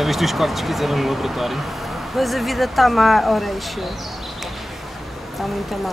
Já viste os cortes que fizeram no laboratório? Pois a vida está má, Oreixo. Está muito má.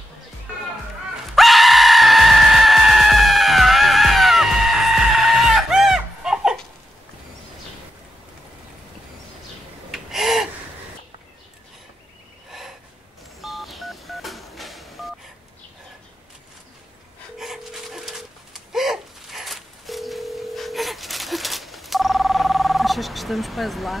Achas que estamos quase lá?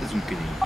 Mais um bocadinho.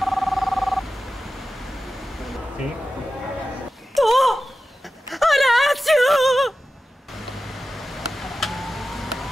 Horácio!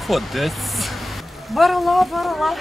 Foda-se. Bora lá, bora lá.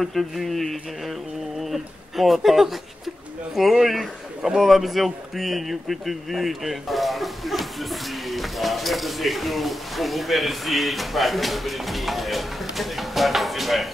Oh, coitadinha. Oi. Pô, tá. Foi. Estava lá fazer o pinho, coitadinha. Assim, pá. Vai fazer que o, o Robertozinho, pá, com a baratinha. Vai fazer bem.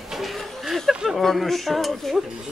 Oh, não chores,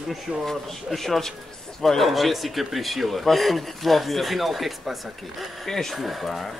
não chores. Não chores. Vai, Então, vai, Jéssica Priscila. vai tudo resolver. Afinal, o que é que se passa aqui? Quem és tu, pá?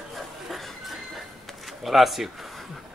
Horácio.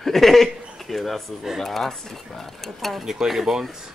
Que graças Horácio, pá. Minha colega Bones.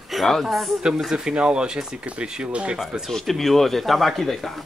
Então, mas afinal, ó, Jéssica Priscila, o que é que se passou Esta aqui? miúda estava aqui deitada.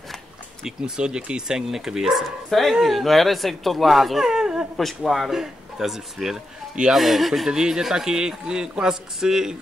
e começou-lhe a cair sangue na cabeça. Sangue, não era sangue de todo lado. Pois claro. Estás a perceber? E ela, coitadinha, está aqui que quase que se.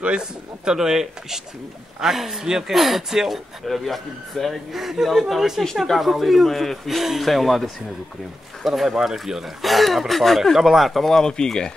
Então não é? Isto, há que perceber o que é que aconteceu. Havia aqui de sangue e ela estava aqui esticada ali numa festinha. Tem um lado da cena do crime. Bora lá embora, Fiona. Vá, vá para fora. Toma lá, toma lá uma piga.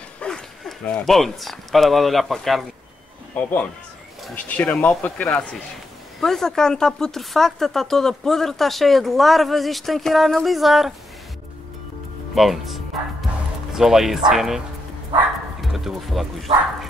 Bones, para lá de olhar para a carne. Ó, Bones, isto cheira mal para caraças. Pois a carne está putrefacta, está toda podre, está cheia de larvas, isto tem que ir a analisar. Bones, isola aí a cena enquanto eu vou falar com os vizinhos.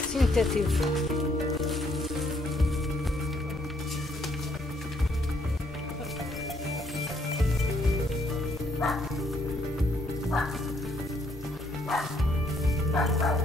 Sim, detetive. Bye.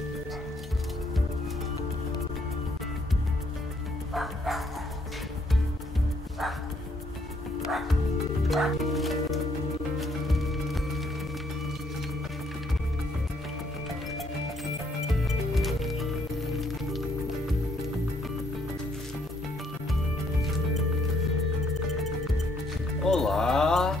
Olá!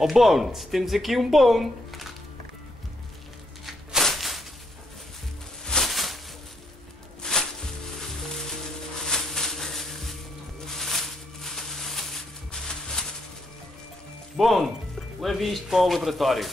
Ó Bones, temos aqui um bone. Bone, leve isto para o laboratório.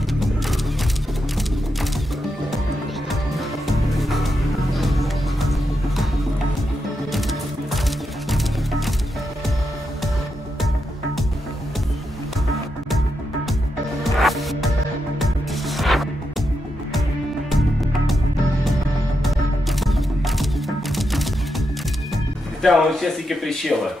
Então, Jéssica Priscila.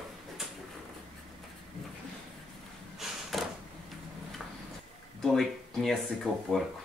De onde é que conheces aquele porco?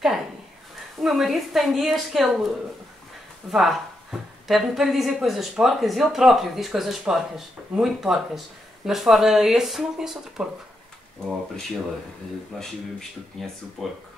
Quem? O meu marido tem dias que ele. vá. Pede-me para lhe dizer coisas porcas e ele próprio diz coisas porcas. Muito porcas. Mas fora esse, não conheço outro porco. Oh, Priscila, nós sabemos que tu conheces o porco.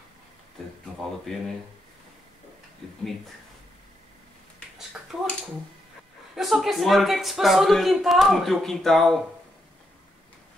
Portanto, não vale a pena. Admite. Mas que porco? Eu só quero saber o que é que se passou no quintal. No teu quintal.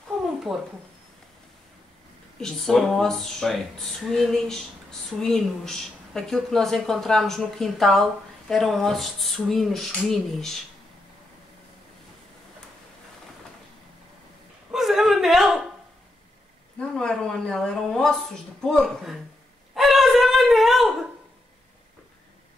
Como um porco? Isto Um são porco, ossos bem. de suínis, suínos. Aquilo que nós encontramos no quintal eram ossos de suínos, suínis. O Zé Manel! Não, não era um anel, eram ossos de porco. Era o Zé Manel!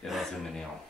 Era o Zé Manel.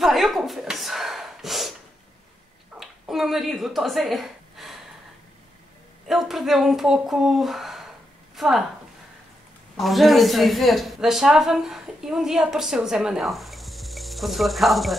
Vai, eu confesso. O meu marido, o Tosé, ele perdeu um pouco. vá, A alegria de viver. deixava-me e um dia apareceu o Zé Manel, com a sua cauda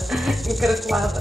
encaracolada.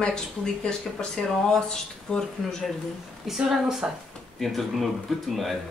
Como é que explicas que apareceram ossos de porco no jardim? Isso eu já não sei. Dentro de uma betoneira.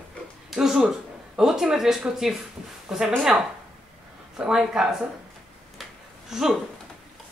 Eu juro, a última vez que eu tive com o Zé Manel foi lá em casa. Juro,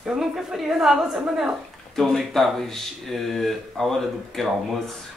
eu nunca faria nada ao Zé Manel. Então onde é que estavas eh, à hora do pequeno almoço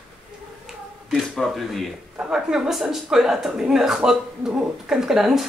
desse próprio dia? Estava a comer maçãs de coirato ali na relote do, do Campo Grande.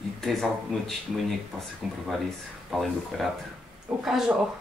E tens alguma testemunha que possa comprovar isso, para além do caráter? O Cajó.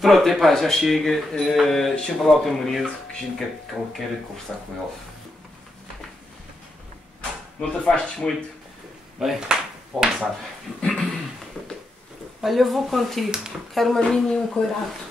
Pronto, epá, já chega. eh, chama lá o teu marido, que a gente quer, que ele quer conversar com ele. Não te afastes muito. Bem, vou almoçar. Olha, eu vou contigo. Quero uma mini e um coirato.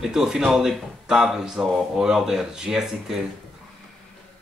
Então, afinal, onde é que estavas, ao Helder Jéssica,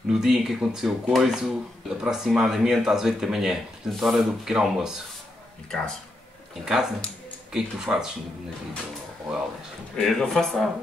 no dia em que aconteceu o coiso, aproximadamente às 8 da manhã, portanto, hora do pequeno almoço? Em casa. Em casa? O que é que tu fazes na vida, Helder? Eu não faço nada.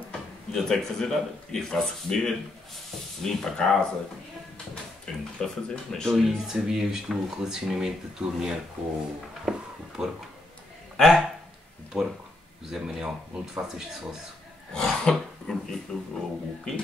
Eu tenho que fazer nada. E faço comer, limpo a casa. Tenho muito para fazer, mas. Então, e sabias do relacionamento da tua mulher com o, o porco? Ah! O porco, o Zé Manel, não te faças de sócio. O quê?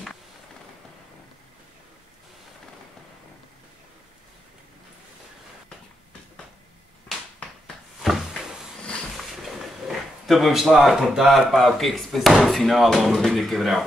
Então vamos lá contar pá, o que é que se passou afinal ao meu grande cabrão.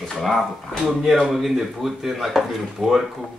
Não sou nada. A tua mulher é uma grande puta, anda a comer o porco.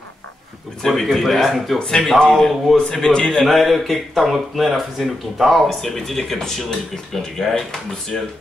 O Isso é porco que mentira, aparece é? no teu é quintal, mentira. o osso é da mentira. peneira. O que é que está uma peneira a fazer no quintal? Isso é mentira que a Priscila do que eu conjuguei conhecer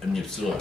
a minha pessoa.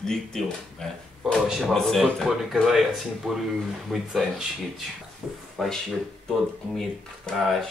Digo teu, né? Oh, chaval, Uma eu vou-te pôr na cadeia assim por muitos anos seguidos. Vais ser todo comido por trás,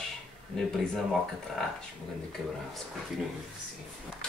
na prisão de Alcatraz, meu grande cabrão, se continua assim.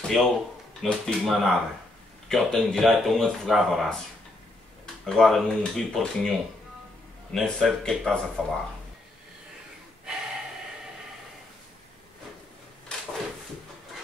Eu não te digo mais nada. Porque eu tenho direito a um advogado, Horácio. Agora não vi porco nenhum. Nem sei do que é que estás a falar.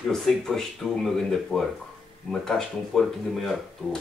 Eu sei que foste tu, meu grande porco. Mataste um porco ainda maior que tu.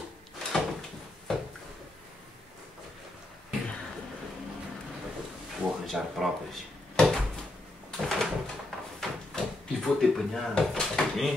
E vou-te apanhar. Hum?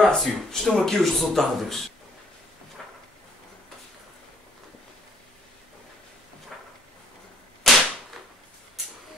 Horácio, estão aqui os resultados.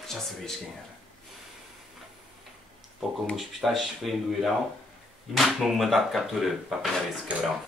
Já sabias quem era. ou como os pistaches vêm do Irão, e muito um mandato de captura para apanhar esse cabrão.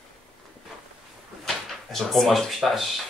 São como aos pistaches.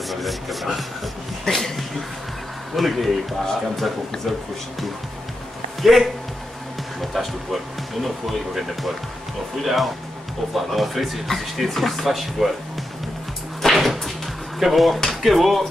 Vim prender o grande cabrão. Eu liguei, pá. Chegamos à conclusão que foste tu. Quê? Mataste o porco. Eu não fui. O grande porco. Não fui não. Lá, não ofereças resistência, se faz favor. Acabou, acabou.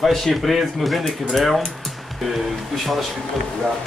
Vais ser preso, meu grande cabrão. Eh, Depois falas o teu advogado.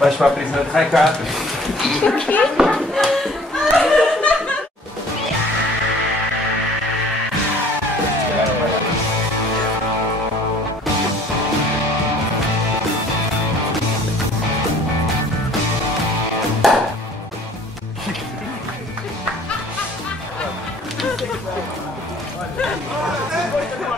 Vais para a prisão de Raikar.